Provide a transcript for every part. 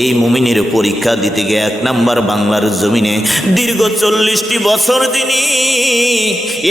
এই মুমিনের পরীক্ষা দিতে গিয়ে এক নাম্বার বাংলার জমিনে দীর্ঘ চল্লিশটি বছর তিনি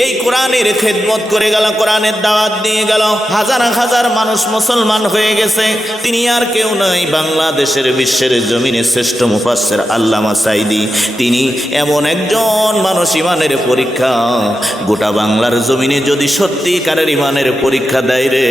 এই কোরআনের খেদমত করে গেল, কোরআনের দাওয়াত দিয়ে গেল। হাজার হাজার মানুষ মুসলমান হয়ে গেছে। তিনি আর কেউ নয় বাংলাদেশের বিশ্বের জমিনে শ্রেষ্ঠ মুফাসের আল্লামা সাইদি। তিনি এমন একজন মানুষ ইমানের পরীক্ষা। গোটা বাংলার জমিনে যদি সত্যিকারের ইমানের পরীক্ষা দেয় রে,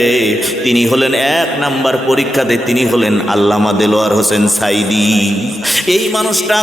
তিনি হলেন এক নাম্বার পরীক্ষাতে তিনি হলেন আল্লামা দেলোয়ার হোসেন সাইদি। এই মানুষটা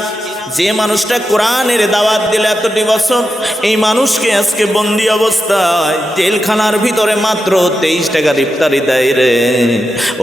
যে মানুষটা কোরআনের দাওয়াত দিলে এতটি বছর, এই মানুষকে আজকে বন্দি অবস্থায় জেলখানার ভিতরে মাত্র তেইশ টাকা ইফতারি দেয় রে।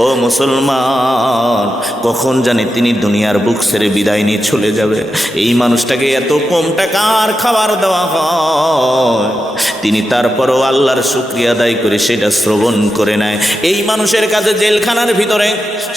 ও মুসলমান, কখন জানে তিনি দুনিয়ার বুক ছেড়ে বিদায় নিয়ে চলে যাবে। এই মানুষটাকে এত কম টাকার খাবার দেওয়া হয়। তিনি তারপরও আল্লাহর শুক্রিয়া আদায় করে সেটা শ্রবণ করে নেয়। এই মানুষের কাছে জেলখানার ভিতরে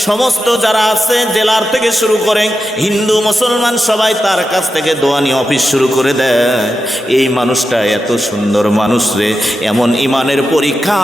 সমস্ত যারা আছে, জেলার থেকে শুরু করে হিন্দু, মুসলমান সবাই তার কাছ থেকে দোয়ানি অফিস শুরু করে দেয়। এই মানুষটা এত সুন্দর মানুষ রে, এমন ইমানের পরীক্ষা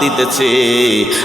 দিতেছে।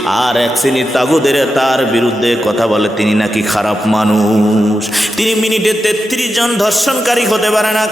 আর এক শ্রেণির তাগুদের তার বিরুদ্ধে কথা বলে, তিনি নাকি খারাপ মানুষ। তিনি মিনিটে তেত্রিশ জন ধর্ষণকারী হতে পারে না।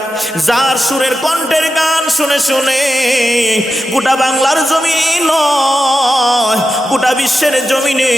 যার সুরের কণ্ঠের গান শুনে শুনে গোটা বাংলার নয় গোটা বিশ্বের জমিনে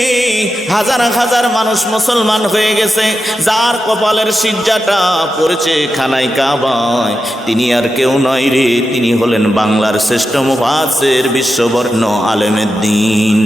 হাজার হাজার মানুষ মুসলমান হয়ে গেছে, যার কপালের সিজ্জাটা পড়েছে খানাই কাবায়। তিনি আর কেউ নয় রে, তিনি হলেন বাংলার শ্রেষ্ঠ মুফাসের বিশ্ববর্ণ আলেমের দিন।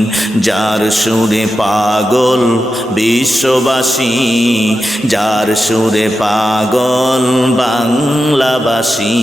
যার সুরে পাগল বিশ্ববাসী, যার সুরে পাগল বাংলাবাসী,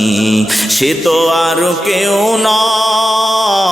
সে তো আর কেউ নয়।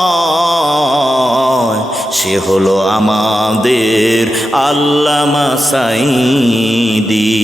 হলো আমাদের আল্লামা সাইদি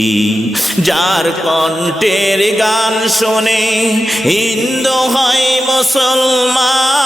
যার কণ্ঠের গান শোনে হিন্দু হয় মুসলমান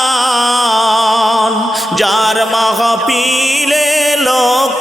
যার মাহপিলে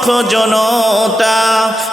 লক্ষ জনতা,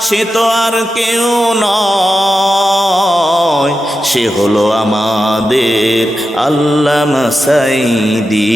সে তো আর কেউ নয়। সে হলো আমাদের আল্লামা সাইদি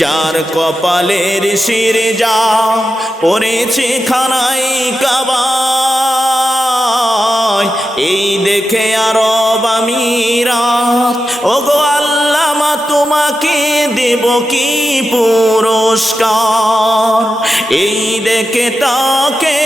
যার কপালের শিরে যা পড়েছে খানাই কাবা এই দেখে আরব আমিরাত ওগো আল্লামা তোমাকে দেব কি পুরস্কার? এই দেখে তাকে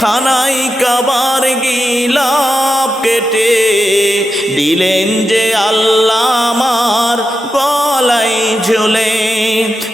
খানাই কাবার গিলাপ কেটে দিলেন যে আল্লাহ আমার গলাই ঝুলে,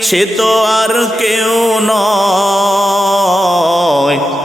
সে তো আর কেউ নয়,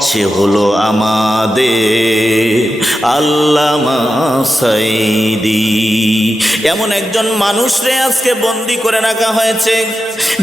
সে হলো আমাদের আল্লামা সাইদি। এমন একজন মানুষ রে আজকে বন্দি করে রাখা হয়েছে,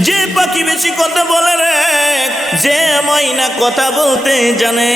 যে পাখি বেশি কথা বলে রে। যে ময়না কথা বলতে জানে,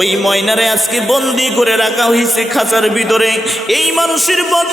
ওই ময়নারে আজকে বন্দি করে রাখা হয়েছে খাঁচার ভিতরে। এই মানুষের বদ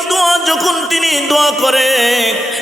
যখন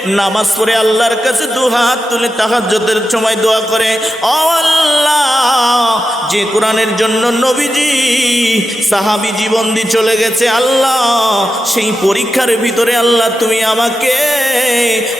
নামাজ পড়ে আল্লাহর কাছে দু হাত তুলে তাহাজ্জুদের সময় দোয়া করে। ও আল্লাহ, যে কোরআনের জন্য নবীজি, সাহাবি জীবন দিয়ে চলে গেছে, আল্লাহ, সেই পরীক্ষার ভিতরে আল্লাহ, তুমি আমাকে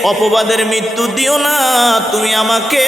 অপবাদের মৃত্যু দিও না, তুমি আমাকে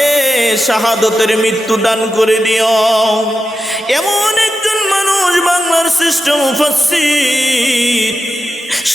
শাহাদতের মৃত্যু দান করে দিও। এমন একজন মানুষ বাংলার শ্রেষ্ঠ মুফাসসির।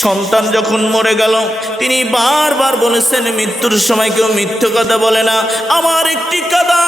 সন্তান যখন মরে গেল, তিনি বারবার বলেছেন, মৃত্যুর সময় কেউ মিথ্য কথা বলে না। আমার একটি কাদা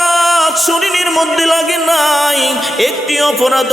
শরীরের মধ্যে লাগে নাই, একটি অপরাধ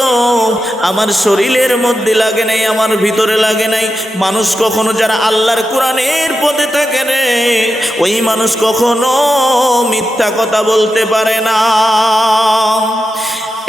আমার শরীরের মধ্যে লাগে নাই, আমার ভিতরে লাগে নাই। মানুষ কখনো যারা আল্লাহর কোরআনের পথে থাকে রে, ওই মানুষ কখনো মিথ্যা কথা বলতে পারে না।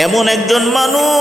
এমন একজন মানুষ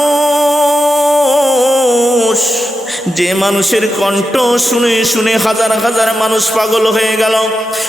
যে মানুষের কণ্ঠ শুনে শুনে হাজার হাজার মানুষ পাগল হয়ে গেল।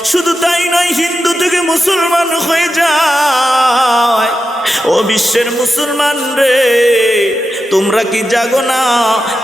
শুধু তাই নয়, হিন্দু থেকে মুসলমান হয়ে যায়। ও বিশ্বের মুসলমান রে, তোমরা কি জাগো না?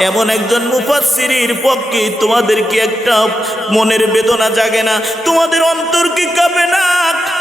এমন একজন মুফাসসিরির পক্ষে তোমাদের কি একটা মনের বেদনা জাগে না? তোমাদের অন্তর কি কাঁপে না?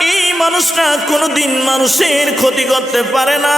এই মানুষটা কোনোদিন মানুষের ক্ষতি করতে পারে না।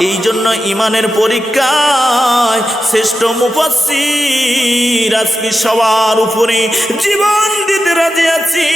এই জন্য ইমানের পরীক্ষায় শ্রেষ্ঠ মুফাসির আজকে সবার উপরে জীবন দিতে রাজি আছি।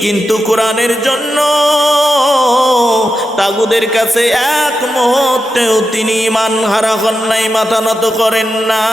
কিন্তু কোরআনের জন্য তাগুদের কাছে এক মুহূর্তেও তিনি মান হারা নাই, মাথা নত করেন না।